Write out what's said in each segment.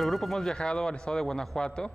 grupo hemos viajado al estado de Guanajuato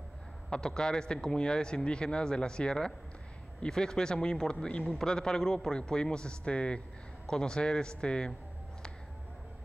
a tocar este, en comunidades indígenas de la sierra y fue una experiencia muy, import- importante para el grupo porque pudimos este, conocer este,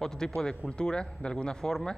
otro tipo de cultura de alguna forma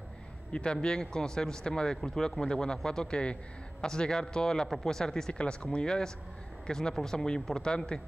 y también conocer un sistema de cultura como el de Guanajuato que hace llegar toda la propuesta artística a las comunidades, que es una propuesta muy importante.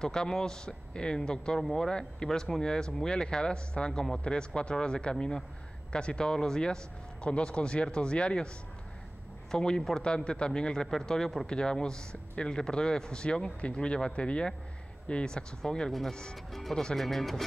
Tocamos en Doctor Mora y varias comunidades muy alejadas, estaban como 3, 4 horas de camino casi todos los días, con dos conciertos diarios. Fue muy importante también el repertorio porque llevamos el repertorio de fusión que incluye batería y saxofón y algunos otros elementos.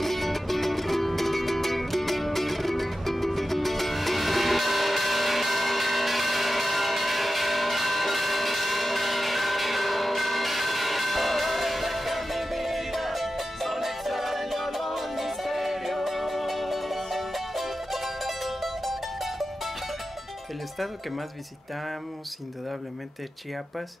El estado que más visitamos, indudablemente, Chiapas.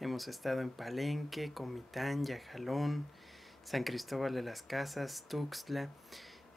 Hemos estado en Palenque, Comitán, Yajalón, San Cristóbal de las Casas, Tuxtla.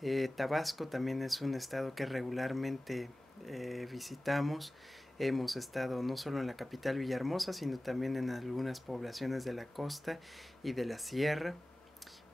Eh, Tabasco también es un estado que regularmente eh, visitamos. Hemos estado no solo en la capital Villahermosa, sino también en algunas poblaciones de la costa y de la sierra.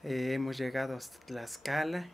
Eh, hemos llegado hasta Tlaxcala,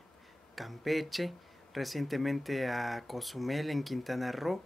Campeche, recientemente a Cozumel en Quintana Roo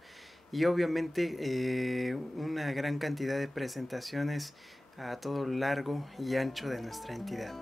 y obviamente eh, una gran cantidad de presentaciones a todo lo largo y ancho de nuestra entidad.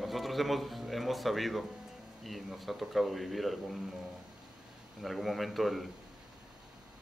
Nosotros hemos, hemos sabido y nos ha tocado vivir alguno, en algún momento el,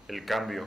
el cambio,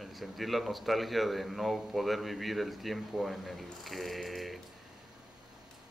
el sentir la nostalgia de no poder vivir el tiempo en el que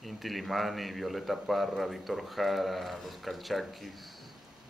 Inti Limani, Violeta Parra, Víctor Jara, los Calchaquis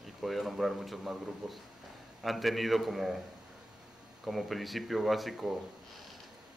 y podría nombrar muchos más grupos han tenido como, como principio básico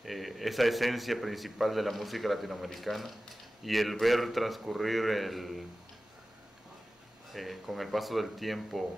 eh, esa esencia principal de la música latinoamericana y el ver transcurrir el, eh, con el paso del tiempo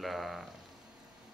la,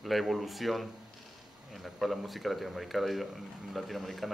la evolución en la cual la música latinoamericana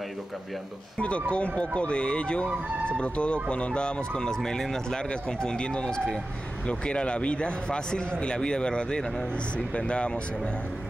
ha ido, cambiando. Me tocó un poco de ello, sobre todo cuando andábamos con las melenas largas confundiéndonos que lo que era la vida fácil y la vida verdadera, ¿no? siempre la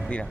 mira.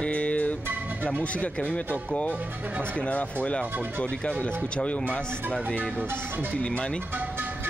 Eh, la música que a mí me tocó más que nada fue la folclórica, la escuchaba yo más, la de los Intilimani,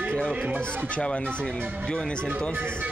que era lo que más escuchaba en ese, yo en ese entonces,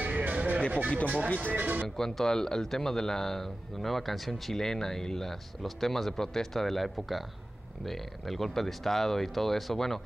de poquito en poquito. En cuanto al, tema de la, nueva canción chilena y las, los temas de protesta de la época de- del golpe de Estado y todo eso, bueno,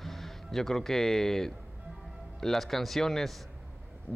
yo creo que las canciones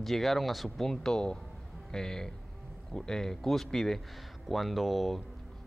llegaron a su punto eh, eh, cúspide cuando,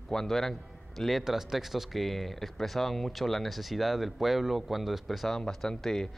cuando eran letras, textos que expresaban mucho la necesidad del pueblo, cuando expresaban bastante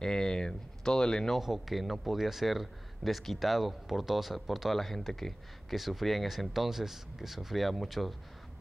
eh, todo el enojo que no podía ser desquitado por, todos, por toda la gente que, que sufría en ese entonces, que sufría mucho,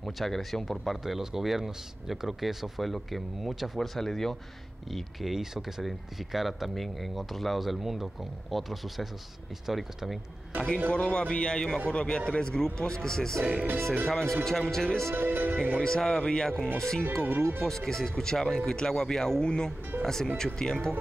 mucha agresión por parte de los gobiernos. Yo creo que eso fue lo que mucha fuerza le dio y que hizo que se identificara también en otros lados del mundo con otros sucesos históricos también. Aquí en Córdoba había, yo me acuerdo, había tres grupos que se, se- se dejaban escuchar muchas veces. En Orizaba había como cinco grupos que se escuchaban. En Cuitlagua había uno hace mucho tiempo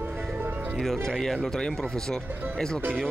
y lo traía, lo traía un profesor. Es lo que yo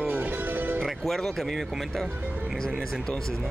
recuerdo que a mí me comentaba en ese, en ese entonces, ¿no?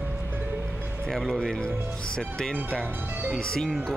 Te hablo del 75,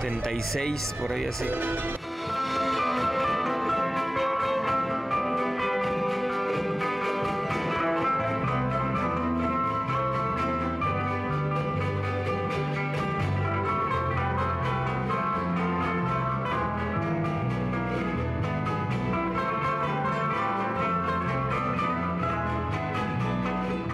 76, por ahí así.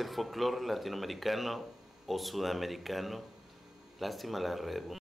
El folclore latinoamericano o sudamericano, lástima la redundancia,